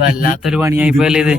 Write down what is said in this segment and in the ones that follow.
വല്ലാത്തൊരു പണിയായി പോയല്ലേ ഇത്?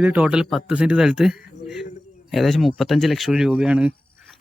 ഇത് ടോട്ടൽ പത്ത് സെന്റ് സ്ഥലത്ത്. ഏകദേശം മുപ്പത്തഞ്ച് ലക്ഷം രൂപയാണ്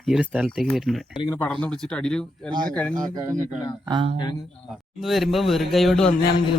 ഈ ഒരു സ്ഥലത്തേക്ക് വരുന്നത്. ഇത് വരുമ്പോ വെറും വന്നാണെങ്കിലും വന്നാണെങ്കിൽ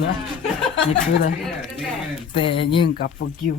തേങ്ങയും കപ്പയ്ക്കും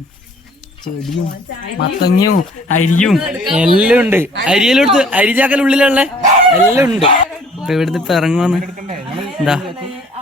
ചെടിയും മത്തങ്ങയും അരിയും എല്ലാം ഉണ്ട്. അരിയെല്ലാം അരിചാക്കൽ ഉള്ളിലുള്ള എല്ലാം ഉണ്ട്. ഇപ്പൊ ഇവിടുന്ന് ഇപ്പൊ ഇറങ്ങുവന്ന് എന്താ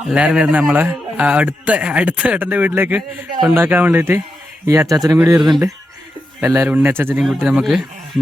എല്ലാരും വരുന്ന നമ്മളെ അടുത്ത അടുത്ത ഏട്ടന്റെ വീട്ടിലേക്ക് കൊണ്ടാക്കാൻ വേണ്ടിയിട്ട് ഈ അച്ചാച്ചനും കൂടി വരുന്നുണ്ട്. അപ്പൊ എല്ലാരും ഉണ്ണി അച്ചാച്ചനെയും കൂട്ടി നമുക്ക്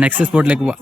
നെക്സ്റ്റ് സ്പോട്ടിലേക്ക് പോവാം.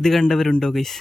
ഇത് കണ്ടവരുണ്ടോ ഗൈസ്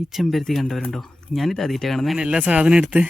ഈ ചെമ്പരത്തി കണ്ടവരുണ്ടോ? ഞാനിത് ആദ്യമായിട്ട് കാണുന്നത്. എല്ലാ സാധനം എടുത്ത്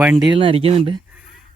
വണ്ടിയിൽ നിന്ന് അരിക്കുന്നുണ്ട്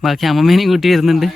ബാക്കി അമ്മമ്മേനെയും കൂട്ടി വരുന്നുണ്ട്.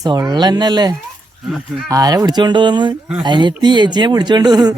സൊള്ളന്നല്ലേ? ആരാ പിടിച്ചോണ്ട് പോന്ന് അനിയത്തി ചേച്ചിയെ പിടിച്ചോണ്ട് പോന്ന്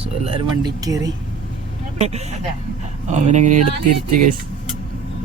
സോ എല്ലാരും വണ്ടി കയറി. അവനെങ്ങനെ എടുത്തിരുത്തി ഗൈസ്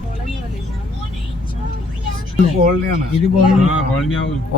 കോളനിയാണ് ഇത്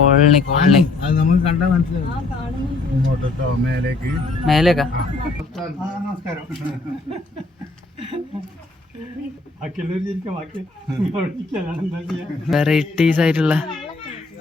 കോളനി. കോളനി അത് നമുക്ക് കണ്ടാൽ മനസ്സിലാവും. മേലേക്ക്. മേലേക്കാ. നമസ്കാരം. വെറൈറ്റീസ് ആയിട്ടുള്ള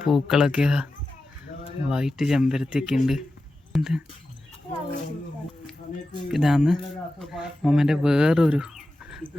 പൂക്കളൊക്കെ വൈറ്റ് ചെമ്പരത്തിയൊക്കെ ഉണ്ട്. ഇതാന്ന് ഇതാണ് മോമന്റെ വേറൊരു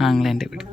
ആംഗ്ലേന്റെ വീട്.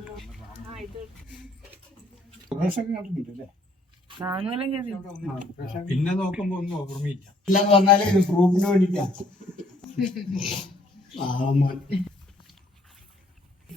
പിന്നെ നോക്കുമ്പോ ഒന്നും ഓർമ്മയില്ല. എല്ലാം പറഞ്ഞാൽ ഇത് പ്രൂഫിന് വേണ്ടിട്ടാ.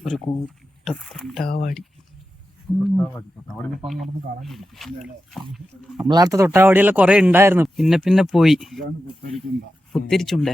ഒരു കൂട്ടത്തൊട്ടാവാടി നമ്മളടുത്ത തൊട്ടാവാടിയെല്ലാം കൊറേ ഉണ്ടായിരുന്നു. പിന്നെ പിന്നെ പോയി. കുത്തിരിച്ചുണ്ട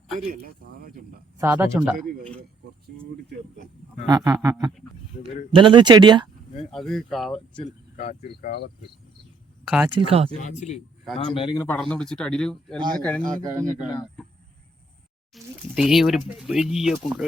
പുത്തരിയല്ല സാധാ ചുണ്ട. സാധാ ചുണ്ട. കുറച്ചുകൂടി ചേർത്ത്. ആ ആ ആ ഇതല്ലത് ചെടിയാ? അത് കാച്ചിൽ കാച്ചിൽ കാവത്ത്. കാച്ചിൽ കാവത്ത് പടർന്നു പിടിച്ചിട്ട് അടിയിൽ ദേ ഒരു വലിയ കുഴ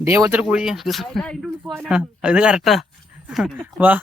ഇതേപോലത്തെ ഒരു കുഴി. ഇത് കറക്റ്റാ. വാ.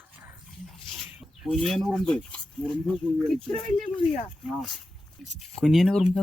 കുനിയൻ ഉറുമ്പ്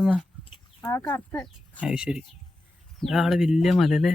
അത് ശരി. ഇതാളെ വലിയ മല അല്ലേ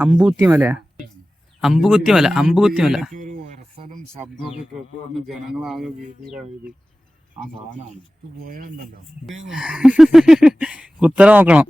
അമ്പൂത്തി മല അമ്പുകുത്തി മല അമ്പുകുത്തി മല ഇടയ്ക്ക് ഒരു വരസലും ശബ്ദമൊക്കെ കേട്ട് വന്ന് ആ സാധനമാണ്. ഇത് പോയാണ്ടല്ലോ കുത്തറ നോക്കണം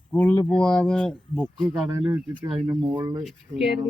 സ്കൂളിൽ പോവാതെ ബുക്ക് കടയിൽ വെച്ചിട്ട് അതിന്റെ മുകളിൽ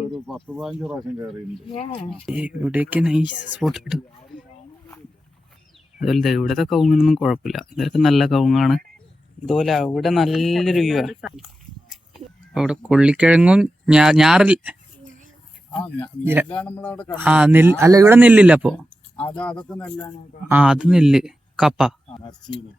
ഒരു പത്ത് പതിനഞ്ച് പ്രാവശ്യം കയറിയിട്ടുണ്ട്. നൈസ് സ്പോട്ട് കിട്ടും അതുപോലെ ഇവിടത്തെ കവുങ്ങൊന്നും കുഴപ്പമില്ല. ഇതൊക്കെ നല്ല കവുങ്ങാണ്. ഇതുപോലെ അവിടെ നല്ലൊരു വ്യൂ അവിടെ കൊള്ളിക്കിഴങ്ങും ഞാറിൽ ആ നെല്ല് അല്ല ഇവിടെ നെല്ലില്ല അപ്പോ? ആ അത് നെല്ല്. കപ്പ.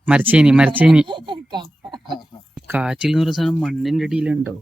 മരച്ചേനി. മരച്ചേനി കാച്ചിൽ എന്ന് പറയുന്ന സാധനം മണ്ണിന്റെ അടിയിലുണ്ടോ?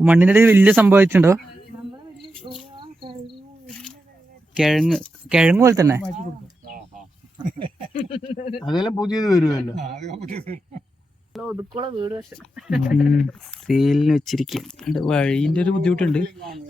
മണ്ണിന്റെ അടിയിൽ വലിയ സംഭവിച്ചിട്ടുണ്ടോ കിഴങ്ങ് കിഴങ്ങ് പോലെ തന്നെ. അതെല്ലാം പുതിയത് വരുമല്ലോ സെയിലിന് വെച്ചിരിക്കുക വഴീന്റെ ഒരു ബുദ്ധിമുട്ടുണ്ട്.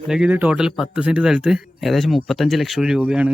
അല്ലെങ്കിൽ ഇത് ടോട്ടൽ പത്ത് സെന്റ് സ്ഥലത്ത്. ഏകദേശം മുപ്പത്തഞ്ച് ലക്ഷം രൂപയാണ്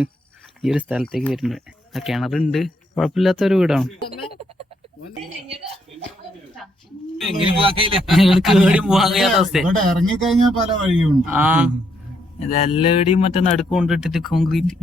ഈ ഒരു സ്ഥലത്തേക്ക് വരുന്നത്. ആ കിണറുണ്ട് കുഴപ്പമില്ലാത്ത ഒരു വീടാണ്. ഇറങ്ങിക്കഴിഞ്ഞാൽ പല വഴിയുണ്ട് ആ ഇതെല്ലാടെയും മറ്റേ നടുക്ക് കൊണ്ടിട്ടിട്ട് കോൺക്രീറ്റ്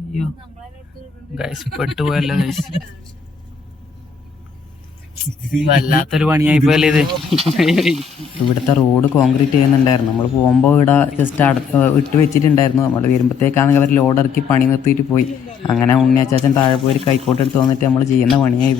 അയ്യോ. ഗൈസ് പെട്ടുപോയല്ലോ ഗൈസ് വല്ലാത്തൊരു പണിയായി പോലെ ഇത്? ഇവിടുത്തെ റോഡ് കോൺക്രീറ്റ് ചെയ്യുന്നുണ്ടായിരുന്നു. നമ്മൾ പോകുമ്പോൾ ഇവിടെ ജസ്റ്റ് അട ഇട്ട് വെച്ചിട്ടുണ്ടായിരുന്നു. നമ്മൾ വരുമ്പോഴത്തേക്കാണെങ്കിൽ അവർ ലോഡ് ഇറക്കി പണി നിർത്തിയിട്ട് പോയി. അങ്ങനെ ഉണ്ണിയാച്ചാച്ചൻ താഴെ പോയി ഒരു കൈക്കോട്ട് എടുത്ത് വന്നിട്ട് നമ്മൾ ചെയ്യുന്ന പണിയായി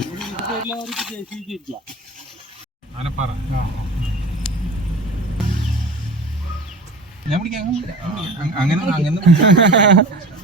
അങ്ങനെ അങ്ങനെ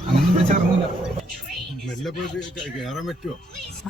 അങ്ങനെ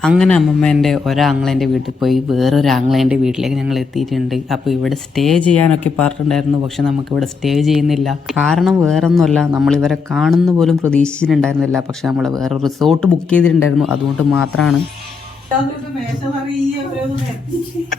അങ്ങനെ അമ്മമ്മേന്റെ ഒരാങ്ങളേന്റെ വീട്ടിൽ പോയി വേറൊരു ആങ്ങളേന്റെ വീട്ടിലേക്ക് ഞങ്ങൾ എത്തിയിട്ടുണ്ട്. അപ്പോൾ ഇവിടെ സ്റ്റേ ചെയ്യാനൊക്കെ പറഞ്ഞിട്ടുണ്ടായിരുന്നു പക്ഷെ നമുക്ക് ഇവിടെ സ്റ്റേ ചെയ്യുന്നില്ല. കാരണം വേറൊന്നുമല്ല നമ്മൾ ഇവരെ കാണുന്ന പോലും പ്രതീക്ഷിച്ചിട്ടുണ്ടായിരുന്നില്ല. പക്ഷെ നമ്മൾ വേറെ റിസോർട്ട് ബുക്ക് ചെയ്തിട്ടുണ്ടായിരുന്നു അതുകൊണ്ട് മാത്രമാണ്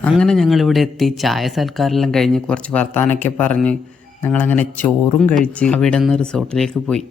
അങ്ങനെ ഞങ്ങൾ ഇവിടെ എത്തി ചായ സൽക്കാരെല്ലാം കഴിഞ്ഞ് കുറച്ച് വർത്താനൊക്കെ പറഞ്ഞ് ഞങ്ങളങ്ങനെ ചോറും കഴിച്ച് അവിടെ നിന്ന് റിസോർട്ടിലേക്ക് പോയി.